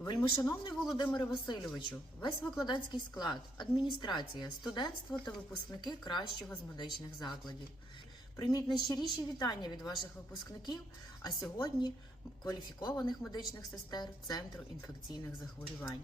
Вельмишановний Володимире Васильовичу, весь викладацький склад, адміністрація, студентство та випускники кращого з медичних закладів. Прийміть найщиріші вітання від ваших випускників, а сьогодні кваліфікованих медичних сестер Центру інфекційних захворювань.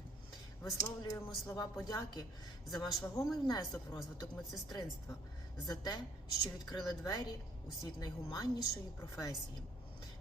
Висловлюємо слова подяки за ваш вагомий внесок в розвиток медсестринства, за те, що відкрили двері у світ найгуманнішої професії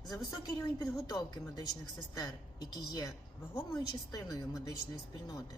за високий рівень підготовки медичних сестер, які є вагомою частиною медичної спільноти.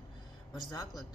Ваш заклад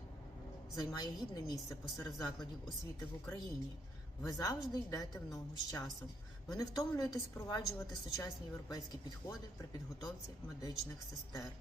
займає гідне місце посеред закладів освіти в Україні. Ви завжди йдете в ногу з часом. Ви не втомлюєтесь впроваджувати сучасні європейські підходи при підготовці медичних сестер.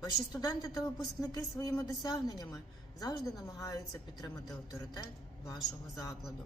Ваші студенти та випускники своїми досягненнями завжди намагаються підтримати авторитет вашого закладу.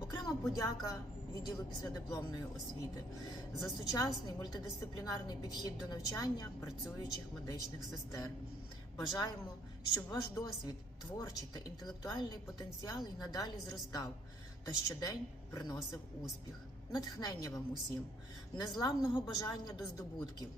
Окрема подяка відділу післядипломної освіти за сучасний мультидисциплінарний підхід до навчання працюючих медичних сестер. Бажаємо, щоб ваш досвід, творчий та інтелектуальний потенціал і надалі зростав та щодень приносив успіх, натхнення вам усім, незламного бажання до здобутків,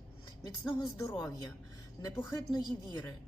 міцного здоров'я, непохитної віри,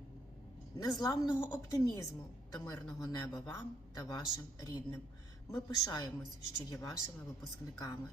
незламного оптимізму та мирного неба вам та вашим рідним. Ми пишаємось, що є вашими випускниками.